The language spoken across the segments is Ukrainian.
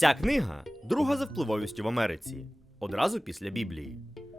Ця книга друга за впливовістю в Америці, одразу після Біблії.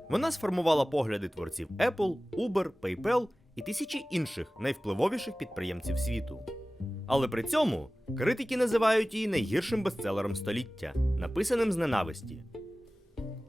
Вона сформувала погляди творців Apple, Uber, PayPal і тисячі інших найвпливовіших підприємців світу. Але при цьому критики називають її найгіршим бестселером століття, написаним з ненависті.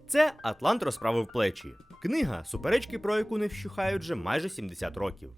Це Атлант розправив плечі. Книга, суперечки про яку не вщухають вже майже 70 років.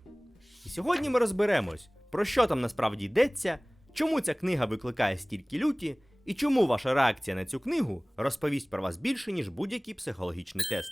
І сьогодні ми розберемось, про що там насправді йдеться, чому ця книга викликає стільки люті, і чому ваша реакція на цю книгу розповість про вас більше, ніж будь-який психологічний тест.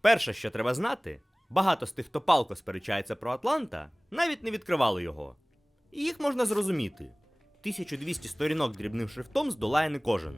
Перше, що треба знати, багато з тих, хто палко сперечається про Атланта, навіть не відкривали його. І їх можна зрозуміти. 1200 сторінок дрібним шрифтом здолає не кожен.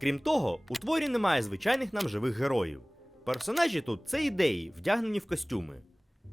Крім того, у творі немає звичайних нам живих героїв. Персонажі тут це ідеї, вдягнені в костюми.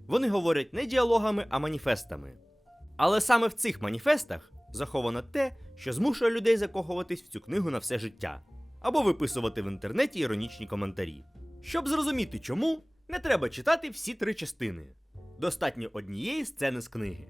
Вони говорять не діалогами, а маніфестами. Але саме в цих маніфестах заховано те, що змушує людей закохуватись в цю книгу на все життя, або виписувати в інтернеті іронічні коментарі. Щоб зрозуміти чому, не треба читати всі три частини. Достатньо однієї сцени з книги.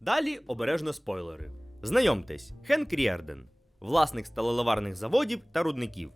Далі обережно спойлери. Знайомтесь, Хенк Ріарден, власник сталелеварних заводів та рудників.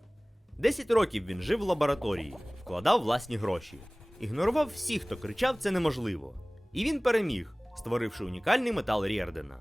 10 років він жив в лабораторії, вкладав власні гроші, ігнорував всіх, хто кричав це неможливо. І він переміг, створивши унікальний метал Ріардена.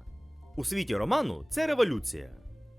У світі роману це революція.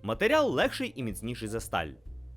Матеріал легший і міцніший за сталь.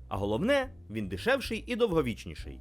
А головне, він дешевший і довговічніший.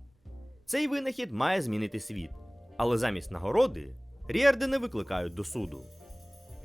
Цей винахід має змінити світ, але замість нагороди Ріардена викликають до суду.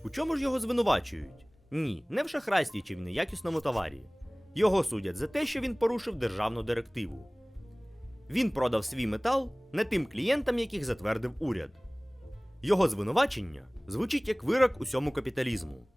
У чому ж його звинувачують? Ні, не в шахрайстві чи в неякісному товарі. Його судять за те, що він порушив державну директиву. Він продав свій метал не тим клієнтам, яких затвердив уряд. Його звинувачення звучить як вирок усьому капіталізму.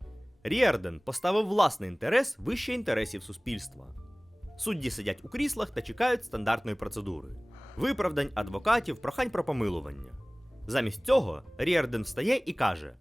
Ріарден поставив власний інтерес вище інтересів суспільства. Судді сидять у кріслах та чекають стандартної процедури: виправдань адвокатів, прохань про помилування. Замість цього Ріарден встає і каже: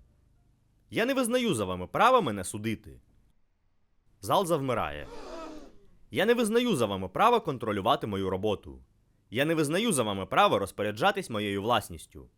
Я не визнаю за вами права мене судити. Зал завмирає. Я не визнаю за вами права контролювати мою роботу. Я не визнаю за вами право розпоряджатись моєю власністю.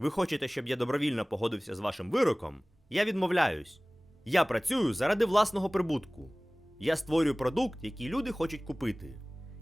Ви хочете, щоб я добровільно погодився з вашим вироком? Я відмовляюсь. Я працюю заради власного прибутку. Я створюю продукт, який люди хочуть купити.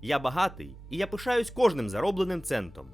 Я багатий, і я пишаюсь кожним заробленим центом.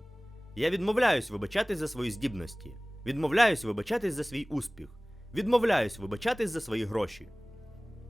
Я відмовляюсь вибачатись за свої здібності, відмовляюсь вибачатись за свій успіх, відмовляюсь вибачатись за свої гроші.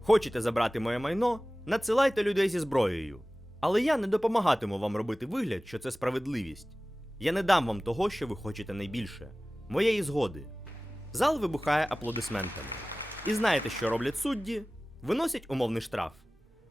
Хочете забрати моє майно? Надсилайте людей зі зброєю. Але я не допомагатиму вам робити вигляд, що це справедливість. Я не дам вам того, що ви хочете найбільше моєї згоди. Зал вибухає аплодисментами. І знаєте, що роблять судді? Виносять умовний штраф.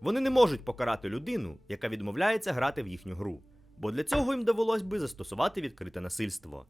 Вони не можуть покарати людину, яка відмовляється грати в їхню гру, бо для цього їм довелось би застосувати відкрите насильство.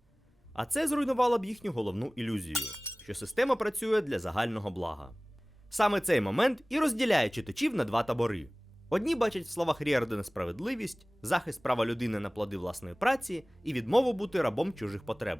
А це зруйнувало б їхню головну ілюзію, що система працює для загального блага. Саме цей момент і розділяє читачів на два табори. Одні бачать в словах Ріардена справедливість, захист права людини на плоди власної праці і відмову бути рабом чужих потреб.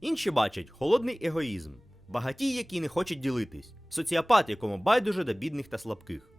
Інші бачать холодний егоїзм, багатій, який не хочуть ділитись, соціопат, якому байдуже до бідних та слабких.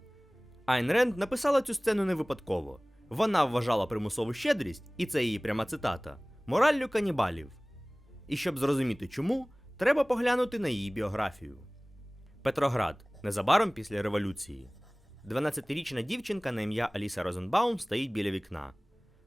Айн Ренд написала цю сцену не випадково. Вона вважала примусову щедрість, і це її пряма цитата, мораллю канібалів. І щоб зрозуміти чому, треба поглянути на її біографію. Петроград незабаром після революції. 12-річна дівчинка на ім'я Аліса Розенбаум стоїть біля вікна.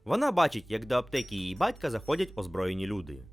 Вона бачить, як до аптеки її батька заходять озброєні люди.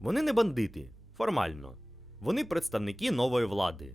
Вони не бандити, формально. Вони представники нової влади.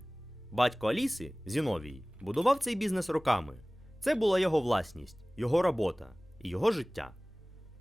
Батько Аліси, Зіновій, будував цей бізнес роками. Це була його власність, його робота і його життя.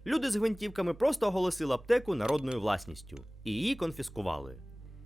Люди з гвинтівками просто оголосили аптеку народною власністю і її конфіскували.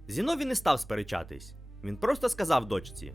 Зіновій не став сперечатись. Він просто сказав дочці: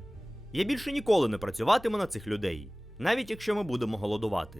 Я більше ніколи не працюватиму на цих людей, навіть якщо ми будемо голодувати.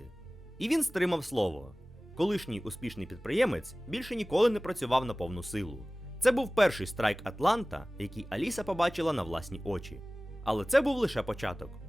І він стримав слово. Колишній успішний підприємець більше ніколи не працював на повну силу. Це був перший страйк Атланта, який Аліса побачила на власні очі. Але це був лише початок.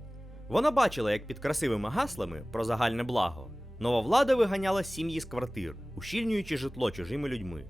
Вона бачила, як під красивими гаслами про загальне благо нова влада виганяла сім'ї з квартир, ущільнюючи житло чужими людьми.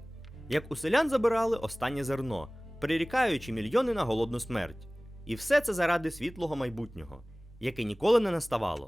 Як у селян забирали останнє зерно, прирікаючи мільйони на голодну смерть. І все це заради світлого майбутнього, яке ніколи не наставало.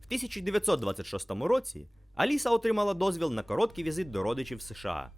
В 1926 році Аліса отримала дозвіл на короткий візит до родичів США.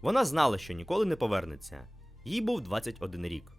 Вона знала, що ніколи не повернеться. Їй був 21 рік.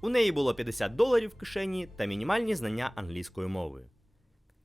У неї було 50 доларів в кишені та мінімальні знання англійської мови.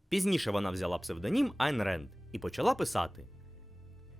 Пізніше вона взяла псевдонім Айн Ренд і почала писати.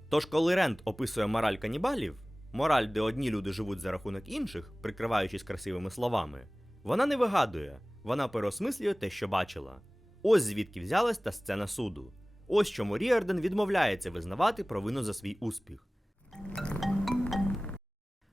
Тож, коли Ренд описує мораль канібалів, мораль, де одні люди живуть за рахунок інших, прикриваючись красивими словами, вона не вигадує, вона переосмислює те, що бачила. Ось звідки взялась та сцена суду. Ось чому Ріарден відмовляється визнавати провину за свій успіх.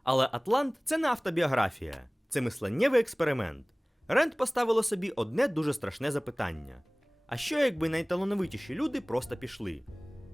Але Атлант це не автобіографія, це мисленнєвий експеримент. Ренд поставила собі одне дуже страшне запитання: а що якби найталановитіші люди просто пішли?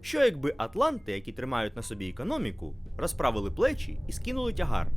Що якби Атланти, які тримають на собі економіку, розправили плечі і скинули тягар?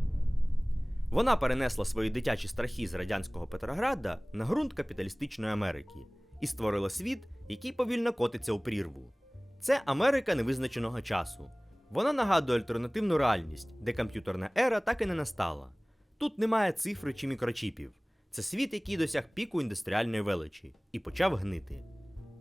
Вона перенесла свої дитячі страхи з радянського Петрограда на ґрунт капіталістичної Америки і створила світ, який повільно котиться у прірву. Це Америка невизначеного часу. Вона нагадує альтернативну реальність, де комп'ютерна ера так і не настала. Тут немає цифри чи мікрочіпів. Це світ, який досяг піку індустріальної величі і почав гнити.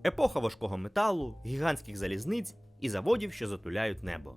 Епоха важкого металу, гігантських залізниць і заводів, що затуляють небо.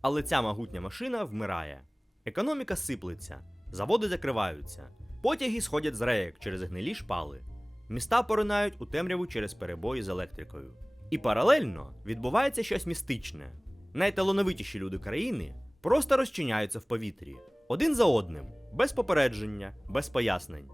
Але ця могутня машина вмирає. Економіка сиплеться, заводи закриваються, потяги сходять з реєк через гнилі шпали, міста поринають у темряву через перебої з електрикою. І паралельно відбувається щось містичне. Найталановитіші люди країни просто розчиняються в повітрі, один за одним, без попередження, без пояснень.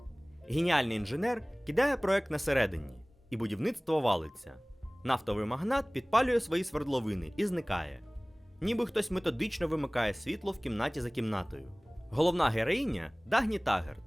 Геніальний інженер кидає проект на середині, і будівництво валиться. Нафтовий магнат підпалює свої свердловини і зникає. Ніби хтось методично вимикає світло в кімнаті за кімнатою. Головна героїня Дагні Тагерт.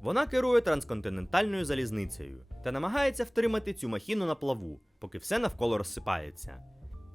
Вона керує трансконтинентальною залізницею та намагається втримати цю махіну на плаву, поки все навколо розсипається.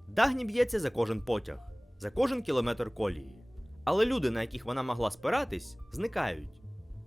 Дагні б'ється за кожен потяг, за кожен кілометр колії. Але люди, на яких вона могла спиратись, зникають.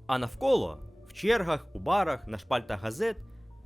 А навколо, в чергах, у барах, на шпальтах газет,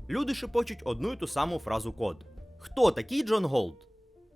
люди шепочуть одну й ту саму фразу код: Хто такий Джон Голд?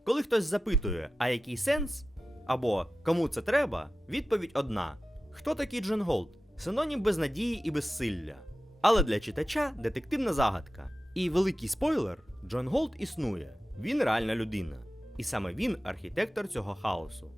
Коли хтось запитує, а який сенс? Або кому це треба, відповідь одна: Хто такий Джон Голд? Синонім безнадії і безсилля. Але для читача детективна загадка. І великий спойлер: Джон Голд існує, він реальна людина. І саме він архітектор цього хаосу.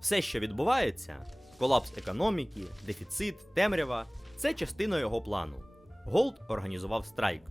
Все, що відбувається, колапс економіки, дефіцит, темрява це частина його плану. Голд організував страйк.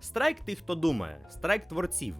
Страйк тих, хто думає, страйк творців,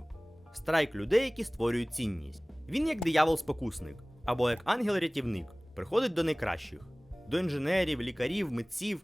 страйк людей, які створюють цінність. Він як диявол-спокусник, або як ангел-рятівник, приходить до найкращих, до інженерів, лікарів, митців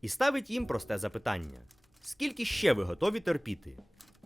і ставить їм просте запитання: скільки ще ви готові терпіти?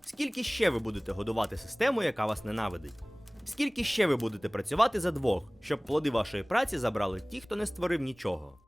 Скільки ще ви будете годувати систему, яка вас ненавидить? Скільки ще ви будете працювати за двох, щоб плоди вашої праці забрали ті, хто не створив нічого?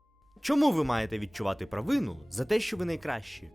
Чому ви маєте відчувати провину за те, що ви найкращі?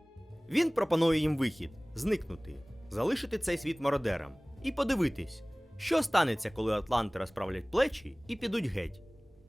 Він пропонує їм вихід зникнути, залишити цей світ мародерам і подивитись, що станеться, коли Атланти розправлять плечі і підуть геть.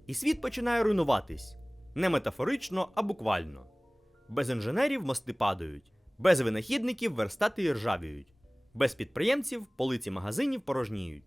І світ починає руйнуватись не метафорично, а буквально. Без інженерів мости падають, без винахідників верстати ржавіють, без підприємців полиці магазинів порожніють.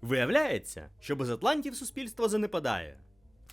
Виявляється, що без атлантів суспільство занепадає.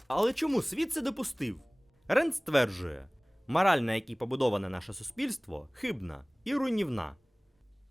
Але чому світ це допустив? Рент стверджує, мораль, на якій побудоване наше суспільство, хибна і руйнівна.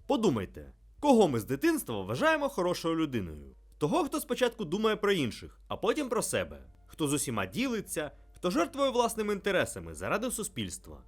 Подумайте, кого ми з дитинства вважаємо хорошою людиною? Того, хто спочатку думає про інших, а потім про себе, хто з усіма ділиться, хто жертвує власними інтересами заради суспільства.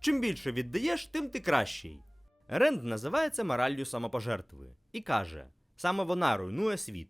Чим більше віддаєш, тим ти кращий. Ренд називає це мораллю самопожертви і каже: саме вона руйнує світ.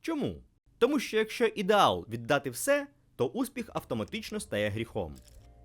Чому? Тому що якщо ідеал віддати все, то успіх автоматично стає гріхом.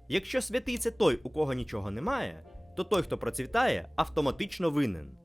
Якщо святий це той, у кого нічого немає, то той, хто процвітає, автоматично винен.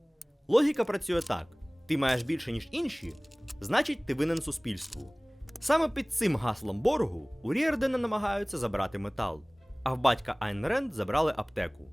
Логіка працює так: ти маєш більше, ніж інші, значить ти винен суспільству. Саме під цим гаслом боргу у Ріардена намагаються забрати метал, а в батька Айн Ренд забрали аптеку.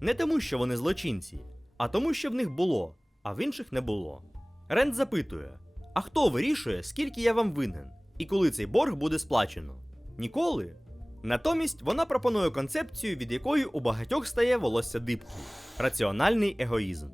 Не тому, що вони злочинці, а тому, що в них було, а в інших не було. Ренд запитує: А хто вирішує, скільки я вам винен, і коли цей борг буде сплачено? Ніколи. Натомість вона пропонує концепцію, від якої у багатьох стає волосся дибку раціональний егоїзм.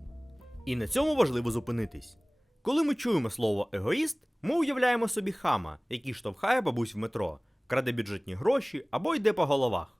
І на цьому важливо зупинитись. Коли ми чуємо слово егоїст, ми уявляємо собі хама, який штовхає бабусь в метро, краде бюджетні гроші або йде по головах.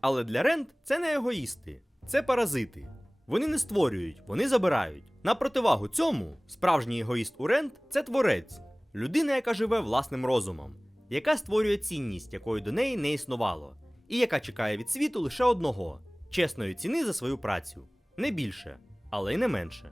Але для Ренд це не егоїсти, це паразити. Вони не створюють, вони забирають. На противагу цьому, справжній егоїст у Ренд це творець, людина, яка живе власним розумом, яка створює цінність, якої до неї не існувало, і яка чекає від світу лише одного чесної ціни за свою працю. Не більше, але й не менше.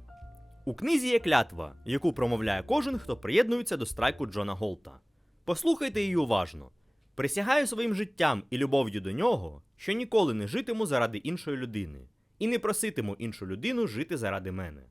У книзі є клятва, яку промовляє кожен, хто приєднується до страйку Джона Голта. Послухайте її уважно. Присягаю своїм життям і любов'ю до нього, що ніколи не житиму заради іншої людини, і не проситиму іншу людину жити заради мене.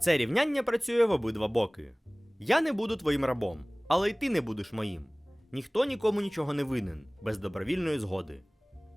Це рівняння працює в обидва боки. Я не буду твоїм рабом, але й ти не будеш моїм. Ніхто нікому нічого не винен, без добровільної згоди.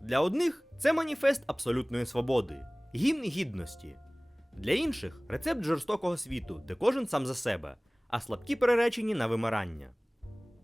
Для одних це маніфест абсолютної свободи, гімн гідності. Для інших рецепт жорстокого світу, де кожен сам за себе, а слабкі переречені на вимирання.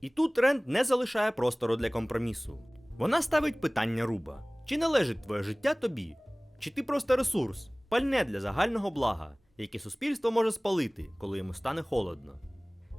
І тут Ренд не залишає простору для компромісу. Вона ставить питання Руба: чи належить твоє життя тобі? Чи ти просто ресурс, пальне для загального блага, яке суспільство може спалити, коли йому стане холодно?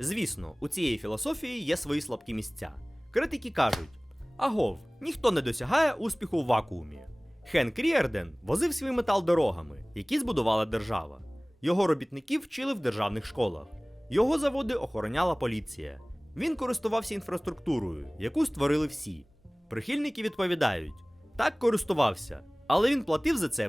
Звісно, у цієї філософії є свої слабкі місця. Критики кажуть: агов, ніхто не досягає успіху в вакуумі. Хенк Ріарден возив свій метал дорогами, які збудувала держава. Його робітників вчили в державних школах. Його заводи охороняла поліція. Він користувався інфраструктурою, яку створили всі. Прихильники відповідають: так користувався, але він платив за це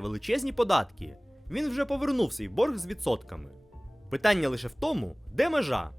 величезні податки. Він вже повернув свій борг з відсотками. Питання лише в тому, де межа,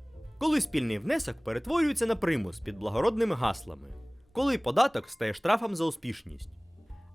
коли спільний внесок перетворюється на примус під благородними гаслами, коли податок стає штрафом за успішність.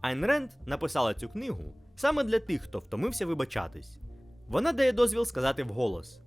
Айн Ренд написала цю книгу саме для тих, хто втомився вибачатись. Вона дає дозвіл сказати вголос: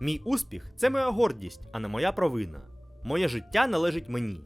Мій успіх це моя гордість, а не моя провина. Моє життя належить мені.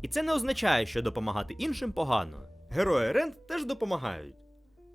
І це не означає, що допомагати іншим погано. Герої Ренд теж допомагають.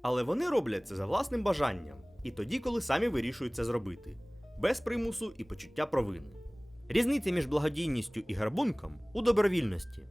Але вони роблять це за власним бажанням, і тоді, коли самі вирішують це зробити, без примусу і почуття провини. Різниця між благодійністю і грабунком у добровільності.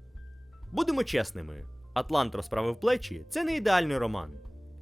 Будемо чесними, Атлант розправив плечі це не ідеальний роман.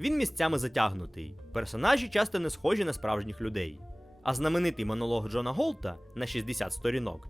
Він місцями затягнутий, персонажі часто не схожі на справжніх людей. А знаменитий монолог Джона Голта на 60 сторінок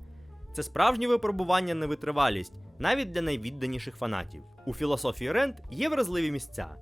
це справжнє випробування на витривалість навіть для найвідданіших фанатів. У філософії Ренд є вразливі місця.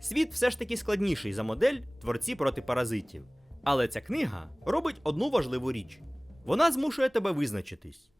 Світ все ж таки складніший за модель творці проти паразитів. Але ця книга робить одну важливу річ: вона змушує тебе визначитись.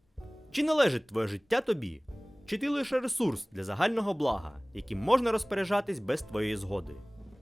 Чи належить твоє життя тобі? Чи ти лише ресурс для загального блага, яким можна розпоряджатись без твоєї згоди?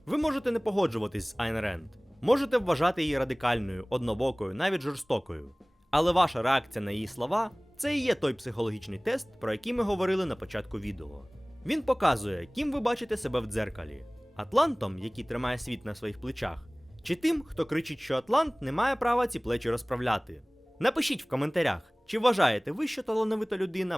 Ви можете не погоджуватись з Айн Ренд, можете вважати її радикальною, однобокою, навіть жорстокою. Але ваша реакція на її слова це і є той психологічний тест, про який ми говорили на початку відео. Він показує, ким ви бачите себе в дзеркалі: Атлантом, який тримає світ на своїх плечах, чи тим, хто кричить, що Атлант не має права ці плечі розправляти. Напишіть в коментарях, чи вважаєте ви, що талановита людина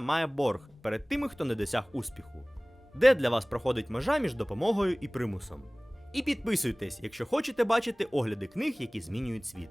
має борг перед тими, хто не досяг успіху? Де для вас проходить межа між допомогою і примусом? І підписуйтесь, якщо хочете бачити огляди книг, які змінюють світ.